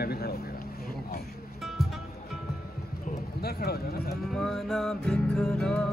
मैं भी खड़ा हो गया। हाँ। उधर खड़ा हो जाना। मना बिखरा।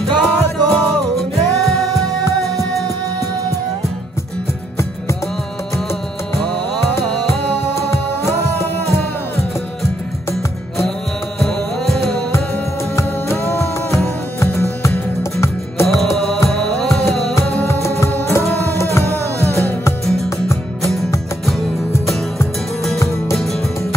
It's